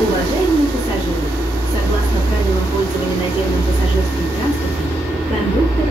Уважаемые пассажиры, согласно правилам пользования наземным пассажирским транспортом, кондуктор